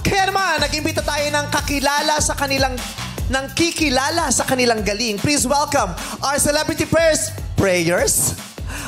Kaya naman, nag-imbita tayo ng kakilala sa kanilang ng kikilala sa kanilang galing. Please welcome our celebrity prayers, prayers,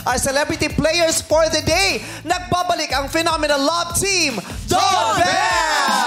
our celebrity players for the day. Nagbabalik ang phenomenal love team, Don Bell!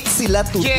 Gamit sila today.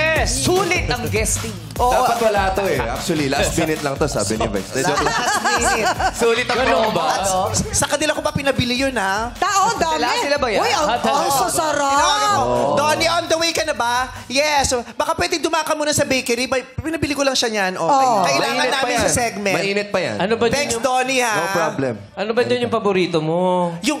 Yes! Sulit ang guesting. Oo, Dapat wala to eh. Actually, last minute lang to, sabi ni Vice. Last minute. Sulit ang promo. At sa kanila ko pa pinabili yun, ha? Tao, dami. Dala sila ba yan? Uy, ang, Ah, dala. ang sasarap. Tinawagan ko, Donnie, on the way ka na ba? Yes. So, baka pwede dumaka muna sa bakery. Ba- Pinabili ko lang siya niyan. Okay. Oh. Kailangan Mainit pa namin yan. sa segment. Mainit pa yan. Ano ba Thanks, yung, Donnie, ha? No problem. ano ba din yung paborito mo? Yung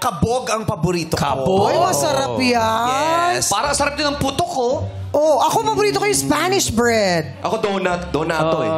kabog ang paborito ko. Kabog? Uy, masarap yan. Yes. Parang sarap din ng putok ko. Oh, ako paborito ko yung Spanish bread. Ako donut. Donato eh.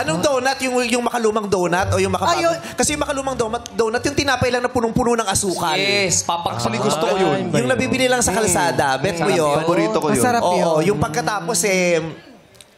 Anong donut? Yung, yung makalumang donut o yung makabagong? Ayun. Kasi yung makalumang donut, donut, yung tinapay lang na punong-puno ng asukal. Yes, papaksak. Actually, gusto ko yun. Yung nabibili lang sa kalsada. Bet mo yun? Paborito ko yun. Masarap Oo, yun. yung pagkatapos eh,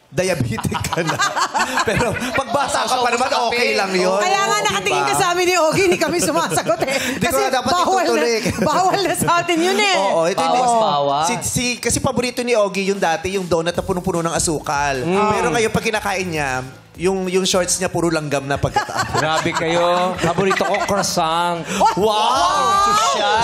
diabetic ka na. Pero pag bata ka pa naman, okay lang yun. Kaya nga nakatingin ka sa amin ni Ogie, hindi kami sumasagot eh. Ko Kasi nga dapat bawal na, itutuloy. bawal na sa atin yun eh. Oo, ito Bawas, yung- bawas. Si, si, kasi paborito ni Ogie yung dati, yung donut na punong-puno ng asukal. Pero ngayon, pag kinakain niya, yung, yung shorts niya puro langgam na pagkatapos. Grabe kayo. Paborito ko, croissant. wow!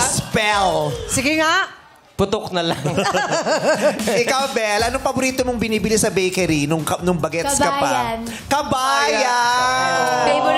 Spell! Sige nga. Putok na lang. Ikaw, Bel, anong paborito mong binibili sa bakery nung, nung bagets ka pa? Kabayan. Kabayan! Favorite.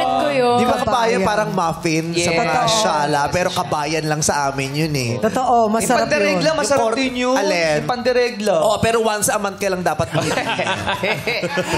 Di ba kabayan parang muffin sa Yes. mga Totoo. shala, pero kabayan lang sa amin yun eh. Totoo, masarap yun. Panderegla, masarap Yung pork- din yun. Alin? Yung Panderegla. Oo, pero once a month ka lang dapat bumili.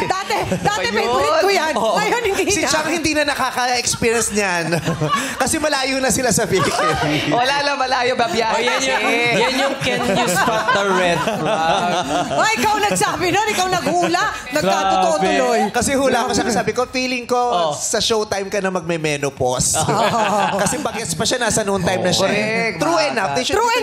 Dati, dati Ba yun? favorite ko yan. Oo. Ngayon hindi si na. Chang hindi na nakaka-experience niyan. Kasi malayo na sila sa bakery. Wala lang malayo, babiyahe. Oh, yan yung, yan yung can you spot the red flag? Ay, ikaw nagsabi nun, ikaw naghula, nagkatotoo Grabe. tuloy. Kasi hula ko siya sabi ko, feeling ko sa showtime ka na magme-menopause. Kasi bagets pa siya, nasa noon time na siya. Correct. True enough. They should True be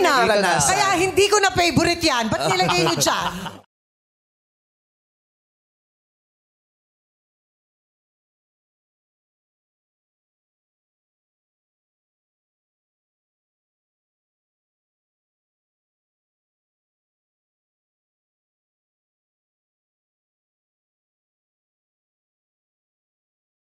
enough. naranasan. Kaya hindi ko na favorite yan. Ba't nilagay niyo dyan?